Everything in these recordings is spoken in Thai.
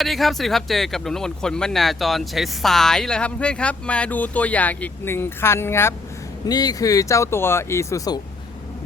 สวัสดีครับ สวัสดีครับ เจอกับหนุ่มน้ำมนคนบรรณาจรใช้สายเลยครับเพื่อนครับ มาดูตัวอย่างอีกหนึ่งคันครับ นี่คือเจ้าตัว Isuzu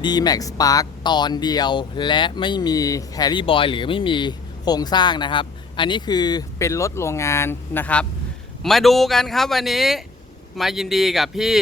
D-Max Spark ตอนเดียว และไม่มี Carry Boy หรือไม่มีโครงสร้างนะครับ อันนี้คือเป็นรถโรงงานนะครับ มาดูกันครับวันนี้มายินดีกับพี่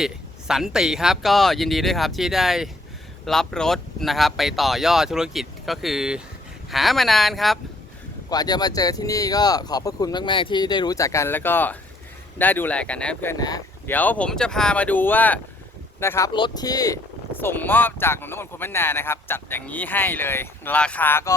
สันติครับ ก็ยินดีด้วยครับที่ได้รับรถนะครับ ไปต่อยอดธุรกิจก็คือ หามานานครับ กว่าจะมาเจอที่นี่ก็ขอบพระคุณมากๆที่ได้รู้จักกัน แล้วก็ได้ดูแลกันนะเพื่อนนะ เดี๋ยวผมจะพามาดูว่านะครับรถที่ส่งมอบจากหนุ่มน้ำมันต์คนบ้านนานะครับ จัดอย่างนี้ให้เลย ราคาก็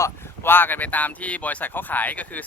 ว่ากันไปตามที่บริษัทเขาขายก็คือ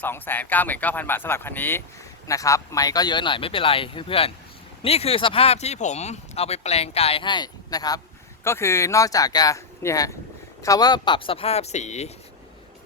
299,000 บาทสำหรับคันนี้นะครับไม่ก็เยอะหน่อยไม่เป็นไรเพื่อนๆนี่คือสภาพที่ผมเอาไปแปลงกายให้นะครับ ก็คือนอกจากจะเนี่ยฮะคำว่าปรับสภาพสี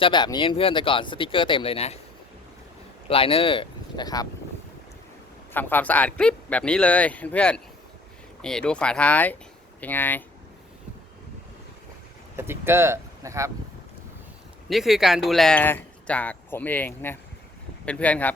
จะแบบนี้เพื่อนๆแต่ก่อนสติกเกอร์เต็มเลยนะไลเนอร์นะครับทำความสะอาดกริปแบบนี้เลยเพื่อนๆนี่ดูฝาท้ายเป็นไงสติกเกอร์นะครับ นี่คือการดูแลจากผมเองนะเป็นเพื่อนๆครับ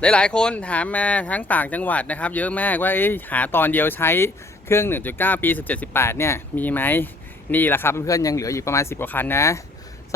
หลายๆคนถามมาทั้งต่างจังหวัดนะครับ เยอะมากว่าหาตอนเดียวใช้เครื่อง 1.9 ปี 17-18 เนี่ยมีไหมนี่แหละครับเพื่อนๆยังเหลืออยู่ประมาณ 10 กว่าคันนะ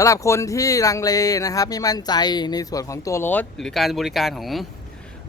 สำหรับคนที่ลังเลนะครับ ไม่มั่นใจในส่วนของตัวรถ หรือการบริการของ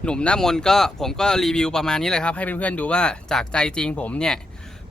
หนุ่มหน้ามนก็ผมก็รีวิวประมาณนี้เลยครับ ให้เพื่อนๆดูว่าจากใจจริงผมเนี่ย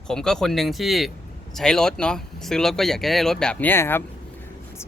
ผมก็คนหนึ่งที่ใช้รถเนาะซื้อรถก็อยากได้รถแบบนี้ครับ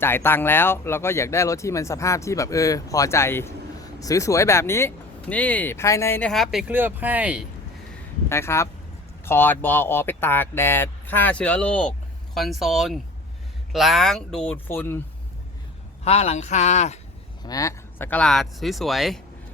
จ่ายตังค์แล้วเราก็อยากได้รถที่มันสภาพที่แบบเออ พอใจสวยๆแบบนี้ นี่ภายในนะครับไปเคลือบให้นะครับถอดบาะออกไปตากแดดฆ่าเชื้อโรคคอนโซล ล้างดูดฝุ่นผ้าหลังคาเห็นไหมสักกะหลาดสวย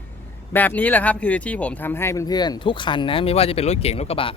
ๆแบบนี้แหละครับคือที่ผมทำให้เพื่อนๆทุกคันนะไม่ว่าจะเป็นรถเก๋งรถกระบะ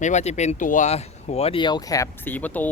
ไม่ว่าจะเป็นตัวหัวเดียวแคบสีประตู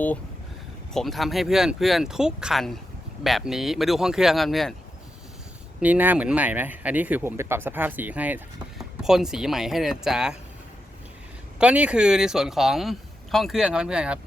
ผมทำให้เพื่อนเพื่อนทุกคันแบบนี้มาดูห้องเครื่องกันเพื่อนนี่หน้าเหมือนใหม่ไหมอันนี้คือผมไปปรับสภาพสีให้พ่นสีใหม่ให้เลยจ้าก็นี่คือในส่วนของห้องเครื่องครับเพื่อนๆครับ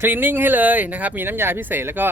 คลีนนิ่งให้เลยนะครับ มีน้ำยาพิเศษแล้วก็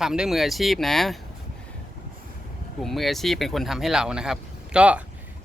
ทำด้วยมืออาชีพนะ กลุ่มมืออาชีพเป็นคนทำให้เรานะครับ ก็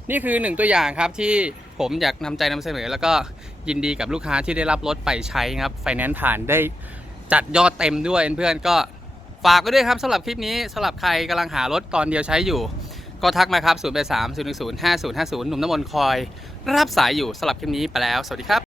นี่คือหนึ่งตัวอย่างครับที่ผมอยากนำใจนำเสนอ แล้วก็ยินดีกับลูกค้าที่ได้รับรถไปใช้ครับไฟแนนซ์ผ่านได้จัดยอดเต็มด้วยเพื่อนก็ฝากไว้ด้วยครับสำหรับคลิปนี้สำหรับใครกำลังหารถตอนเดียวใช้อยู่ ก็ทักมาครับ 0 8 3 0 1 0 5 0 5 0 หนุ่มน้ำมนต์คอย รับสายอยู่สำหรับคลิปนี้ไปแล้ว สวัสดีครับ